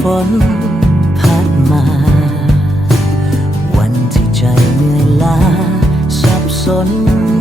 ฝนพัดมา วันที่ใจเหนื่อยล้าสับสน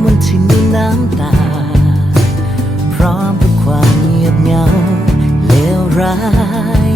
วันที่มีน้ำตา พร้อมกับความเงียบเหงาเลวร้าย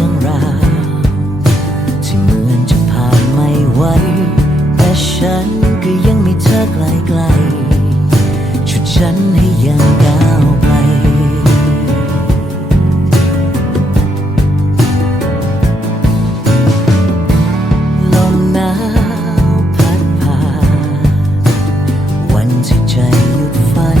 ที่ใจหยุดฝัน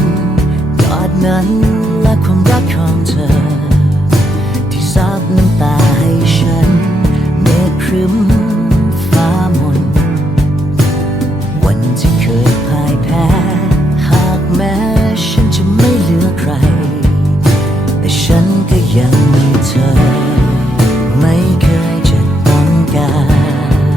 กอดนั้นและความรักของเธอ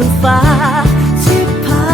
คุณฟ้าที่พา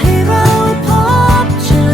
ให้เราพบเจอ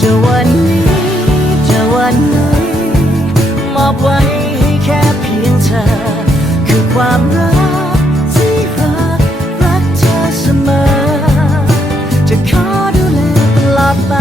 จะวันนี้จะวันไหนมอบไว้ให้แค่เพียงเธอ คือความรักที่รักรักเธอเสมอ จะขอดูแลตลอดไป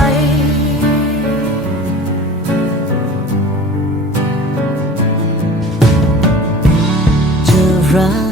จะรัก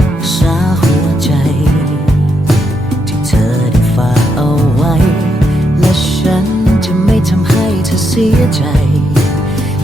ยใจ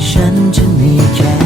ฉันจะมีแค่